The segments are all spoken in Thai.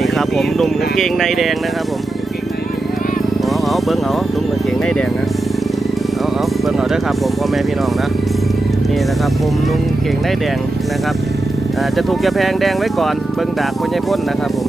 นี่ครับผมหนุ่มกางเกงในแดงนะครับผมเอาเอาเบิ้งเอาหนุ่มกางเกงในแดงนะเอาเอาเบิ้งเอาด้อครับผมพ่อแม่พี่น้องนะนี่นะครับผมนุ่งเกงในแดงนะครับจะถูกจะแพงแดงไว้ก่อนเบิ้งดากคนใหญ่พ่นนะครับผม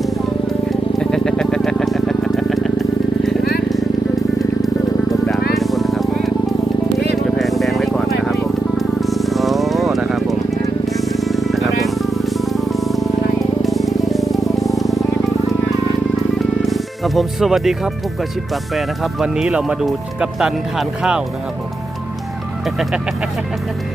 ครับผมสวัสดีครับพบกับชิปปากแปรนะครับ วันนี้เรามาดูกัปตันทานข้าวนะครับผม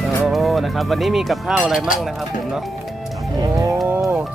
โอ้นะครับ วันนี้มีกับข้าวอะไรมั่งนะครับ ผมเนาะโอ้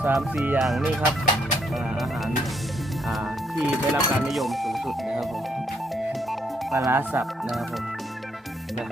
สามสี่อย่างนี่ครับอาหารอ่าที่ได้รับการนิยมสูงสุดนะครับผมปลาร้าสับนะครับผมนะ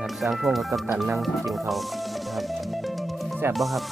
ครับสร้างพวกกับกัปตันนั่งกินเขาวนะครับแซ่บบ่ครับ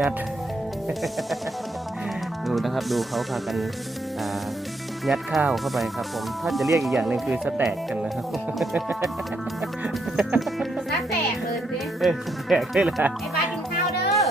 ยัด ดูนะครับดูเขาพากันอ่ายัดข้าวเข้าไปครับ ผมถ้าจะเรียกอีกอย่างหนึ่งคือสแต็กกันนะครับน้าแตกเลยสิเออสแต็กได้ละไอ้บ้านกินข้าวเด้อ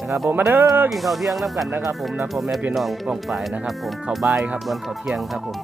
นะครับผมมาเด้อกินข้าวเที่ยงน้ำกันนะครับ ผมนะพ่อแม่พี่น้องกองฝ่ายนะครับ ผมข้าวบายครับวันข้าวเที่ยงครับ ผม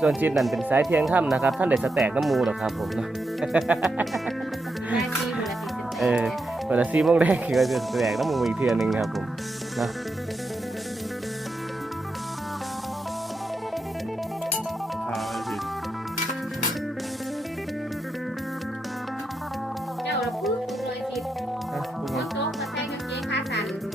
ส่วนชิดนั่นเป็นสายเที่ยงค่ำนะครับ ท่านได้สแต็กน้ำมูหรอกครับ ผมนะนาทีหนึ่งนาทีสิบเออ เวลาซีโมงแรกก็จะแสดงน้ำมูอีกเทียหนึงครับผมนะเจ้าเราพึ่งเลยสินะพูดคไงนโต๊ะมาใส่กางเกงขาสั้น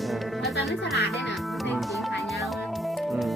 เออแล้วตอนนั้นฉลาดด้วยนะใส่กางเกงขายาวนะอืม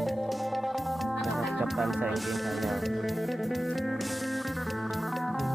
นะครับกับตันใส่กางเกงขายาว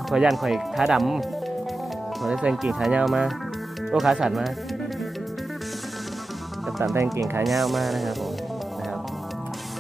ขอย่านข่อยขาดำ ขอได้ใส่กางเกงขายาวมาโอ้ขาสั่นมากับตันใส่กางเกงขายาวมานะครับผมนะครับ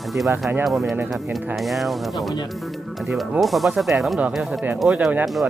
อันที่ว่าขายาวผมเป็นนะครับเห็นขายาวครับผมอันที่ว่าโอ้ขอยบอสแต็กน้ำดอกเขาจะสแต็กโอ้เจ้ายัดรวด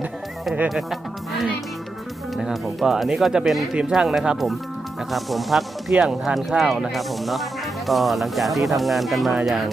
นะครับผมก็อันนี้ก็จะเป็นทีมช่างนะครับผมนะครับผมพักเที่ยงทานข้าวนะครับผมเนาะก็หลังจากที่ทำงานกันมาอย่าง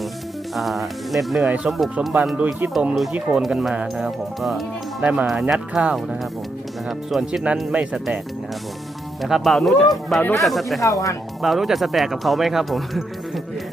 อ่าเหน็ดเหนื่อยสมบุกสมบันลุยขี้ตมลุยขี้โคลนกันมานะครับผมก็ได้มายัดข้าวนะครับผม นะครับ ส่วนชิดนั้นไม่สแต็กนะครับผมนะครับบ่าวนุจะบ่าวนุจะสแต็กเข้าหันบ่าวนุจะสแต็กกับเขาไหมครับผม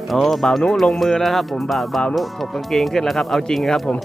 โอ้บ่าวนุลงมือแล้วครับ ผมบ่าวบ่าวนุถกกางเกงขึ้นแล้วครับ เอาจริงครับผม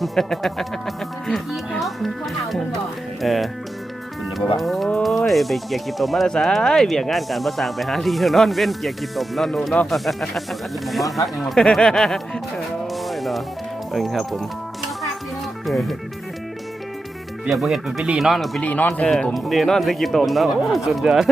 ทีโต๊ะคนเฒ่าคนบอกเออเดี๋ยวบอกว่าโอ้ยไปเกียร์ขี้ตมมาแล้วสายเวียงงานการประสร้างไปหาลีนอนเว้นเกียร์ขี้ตมนอนหนูเนาะผมนอนพักยังหมดโอ้ยเนาะเบิ่งครับผม เราคาดเนาะเออเดี๋ยวผมเห็นเป็นปิลี่นอนกับปิลี่นอนเอใส่อผมดีนอนสกีตมเนาะโอ้สุดยอด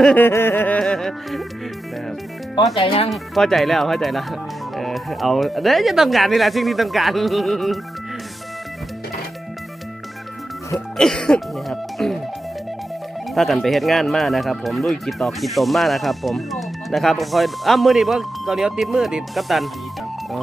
นะครับ พอใจยังพอใจแล้วพอใจแล้วเออเอาเด้ยจะต้องการนี่แหละสิ่งที่ต้องการ นี่ครับ ถ้ากันไปเฮ็ดงานมานะครับ ผมด้วยกีตอกกีตมมานะครับ ผมนะครับคอยอ้าวมือดิบ่ตอนนี้ติดมือติดกัปตันอ๋อ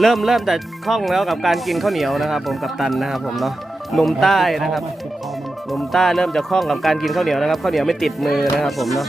เริ่มเริ่มแต่คล่องแล้วกับการกินข้าวเหนียวนะครับ ผมกัปตันนะครับ ผมเนาะ หนุ่มใต้นะครับหนุ่มใต้เริ่มจะคล่องกับการกินข้าวเหนียวนะครับข้าวเหนียวไม่ติดมือนะครับ ผมเนาะ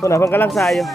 คนไหนเพิ่นกำลังทรายอยู่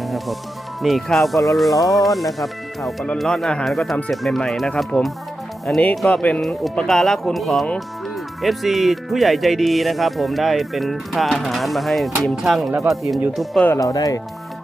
นะครับผมนี่ข้าวก็ร้อนๆนะครับข้าวก็ร้อนๆอาหารก็ทำเสร็จใหม่ๆนะครับ ผม อันนี้ก็เป็นอุปการะคุณของ FC ผู้ใหญ่ใจดีนะครับ ผมได้เป็นค่าอาหารมาให้ทีมช่าง แล้วก็ทีมยูทูบเบอร์เราได้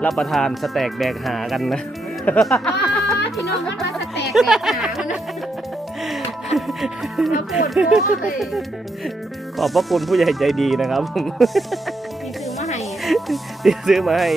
รับประทานสแต็กแดกหากันนะพี่น้องมันมาสแตกแตกหามันนะ เราปวดโค้เลยขอบพระคุณผู้ใหญ่ใจดีนะครับผมมีซื้อมาให้ที่ซื้อมาให้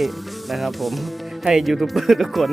นะครับผมให้ยูทูบเบอร์ทุกคน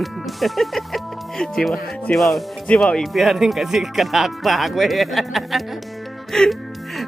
ชิว่าชิว่าชิว่าอีกเตือนหนึงกับสิกระดากปากไว้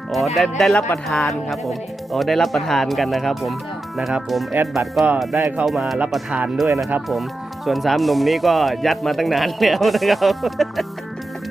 อ๋อได้ได้รับประทานครับผมอ๋อได้รับประทานกันนะครับ ผมนะครับผมแอดบัตรก็ได้เข้ามารับประทานด้วยนะครับ ผมส่วนสามหนุ่มนี้ก็ยัดมาตั้งนานแล้วนะครับ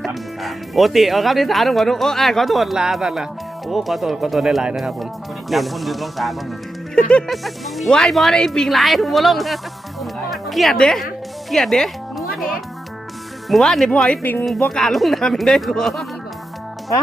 ทำตามโอติเอาครับที่ฐานของผมโอ้อ้ายขอโทษลาสัตว์นะโอ้ขอโทษขอโทษได้หลายนะครับผมคนนี้จับคนดึกลงสาบ้างวายบอลไอ้ปิงหลายหัวลงเกลียดเด้เกลียดเด้นัวเด็กหมู่บ้านนี่พอไอ้ปิงบ่กล้าลงน้ำอีกได้กูฮะ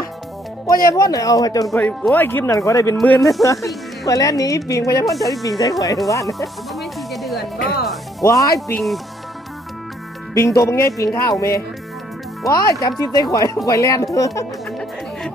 ว่าใหญ่พ่อหน่อยเอาให้จนข่อยโอ้ยคลิปนั้นก็ได้เป็นหมื่นนะข่อยแล่นหนี้ปิงว่าใหญ่พ่อใช้ปิงใช้ข่อยทุกวันมันไม่ทีจะเดือนก็วายปิง ปิงตัวบางไงปิงข้าวเม ว้ายจำชิปใส่ข่อยข่อยแลน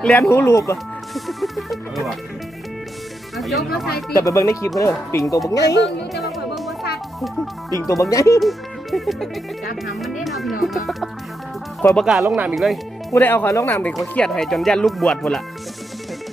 แลนหูลูบอะเออว่ะเอาโจ๊กมาใส่ตีแต่ไปเบิ่งในคลิปเด้อปิงตัวบางไงเบิ่งอยู่แต่ว่าข่อยเบิ่งบ่ซัดปิงตัวบางไงจับหำมันได้เนาะพี่น้องเนาะข่อยประกล้าศลงน้ำอีกเลยผู้ได้เอาข่อยลงน้ำเด็กข่อยเครียดให้จนยันลูกบวชพุ่นละ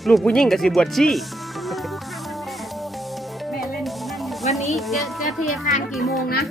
ลูกผู้หญิงก็สิบวชชีวันนี้จะจะเทคานกี่โมงนะ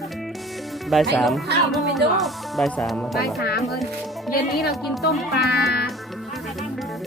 บ่ายสามข้าวบ่มีดอกบ่ายสามแล้วบ่ายสามเอิ้นเย็นนี้เรากินต้มปลา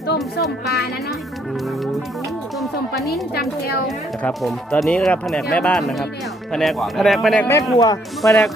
ต้มส้มปลานะเนาะ อืมต้มส้มปลานิ่นจำเจียวนะครับผม ตอนนี้นะครับแผนกแม่บ้านนะครับ แผนกแผนกแผนกแม่ครัว แผนก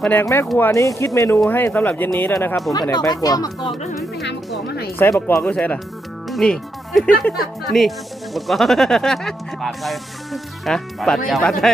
แผนกแม่ครัวนี่คิดเมนูให้สำหรับเย็นนี้แล้วนะครับ ผมแผนกแม่ครัว มันบอกว่าเจ้ามะกอกแล้วมันไปหามะกอกมาให้ใส่ประกอบก็ใส่ล่ะ นี่ นี่ประกอบปาดใส่ฮะปัดปัดให้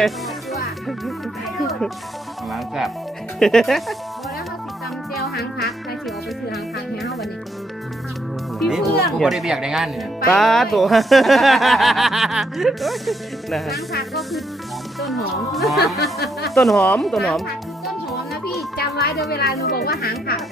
ข้า งหลังแซ่บพอแล้วเขาสิตำเจียวหางผักใครสิเอาไปซื้อหางผักเนี่ยเฮาวันนี้นี่กูกูบ่ได้เบียกได้งานนี่ปลาตัว นะฮะหางผักก็คือต้นหอมหอมต้นหอมต้นหอมางผักคือต้นหอมนะพี่จำไว้เดี๋ยวเวลาหนูบอกว่าหางผัก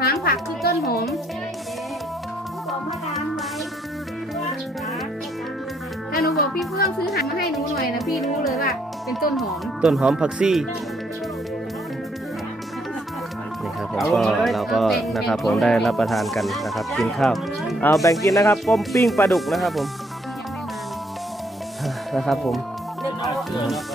หางผักคือต้นหอม ถ้าหนูบอกพี่เฟื่องซื้อหางมาให้หนูหน่อยนะพี่รู้เลยว่า เป็นต้นหอมต้นหอมผักซี่นี่ครับผมก็เราก็นะครับผมได้รับประทานกันนะครับ กินข้าวเอาแบ่งกินนะครับป้มปิ้งปลาดุกนะครับผมนะครับผม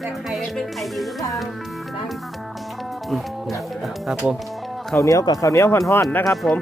แต่ไข่เป็นไข่ดีหรือเปล่าอืมครับผมข้าวเหนียวกับข้าวเหนียวห่อนๆนะครับ ผม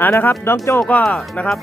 อ่านะครับน้องโจก็นะครับ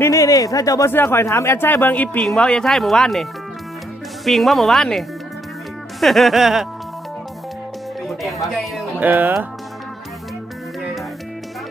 นี่นี่นี่ถ้าเจ้าบ่เสื้อคอยถามแอดใช่เบิงอีปิงบ่แอดใช่หมู่บ้านนี่ ปิงบ่หมู่บ้านนี่ เออ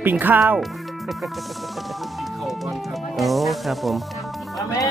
ปิงข้าว โอ้ครับผม แม่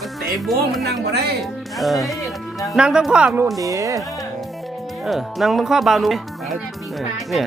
มันเตะบ้วงมันนั่งบ่ได้เออ นั่งต้องคอกนู่นดิเออ นั่งต้องคอกเบาหนูเออเนี่ย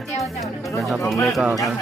นะครับผมนี่ก็ครับ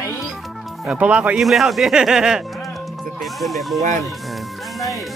เออเพราะว่าขอยอิ่มแล้วดิสเต็ปเพื่อนแบบเมื่อวานเออ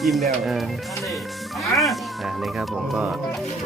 ยิ้มแล้ว เอออ่า นี่ครับผมก็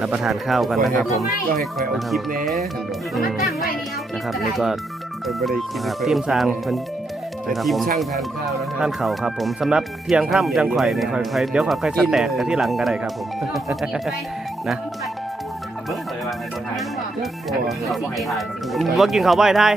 รับประทานข้าวกันนะครับผม ก็ให้คอยเอาคลิปแหน่อืมมาตั้งไว้นี่เอานะครับนี่ก็คอยบ่ได้คลิปอ่าทีมสร้างเพิ่นแต่นะครับทีมผมช่างทานข้าวนะครัท่านเข่าครับผมสำหรับเที่ยงค่ำจังข่อยนี่ค่อยๆเดี๋ยวค่อยๆสแตกกันที่หลังก็ได้ครับผม นะ เบิ่งเลยว่าให้บ่ถ่ายพอเราบ่ให้ถ่ายว่ากินข้าวไหว้ไทย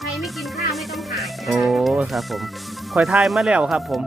ใครไม่กินข้าวไม่ต้องถ่ายโอ้ครับผมข่อยทายมาแล้วครับผม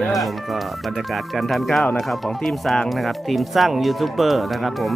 นะครับผมก็บรรยากาศการทานข้าวนะครับ ของทีมสร้างนะครับ ทีมสร้างยูทูบเบอร์นะครับ ผม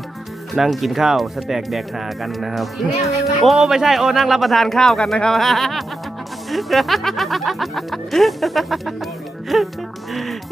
นั่งกินข้าวสแต็กแดกหากันนะครับกินแล้วไอ้บ้าโอ้ไม่ใช่โอ้นั่งรับประทานข้าวกันนะครับ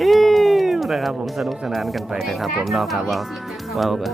อิ๊วนะครับผมสนุกสนานกันไปนะครับ ผมเนอกครับว่าว่ากัน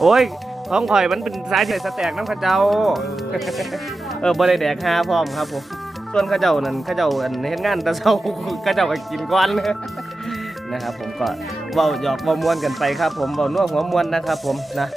โอ้ย ของข่อยมันเป็นสายเฉยสแต็กน้ำข้าเจ้า เออบ่ได้แดกหาพร้อมครับผมส่วนข้าเจ้านั่นข้าเจ้าอันเฮ็ดงานแต่เช้าข้าเจ้าก็กินก่อนนะครับ ผมก็เว้าหยอกเว้ามวนกันไปครับ ผมเว้านัวหัวมวนนะครับ ผมนะ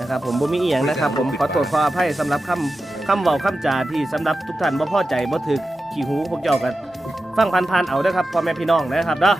นะครับ ผมบ่มีอีหยังนะครับ ผมขอโทษขออภัยสำหรับคำคำเว้าคำจาที่สำหรับทุกท่านบ่พอใจบ่ถึกขี้หูพวกเจ้ากันฟังผ่านๆเอาเด้อครับพ่อแม่พี่น้องนะครับเด้อ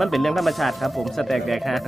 มันเป็นเรื่องธรรมชาติครับ ผมสแต็กแดกฮะ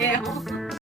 Raquel.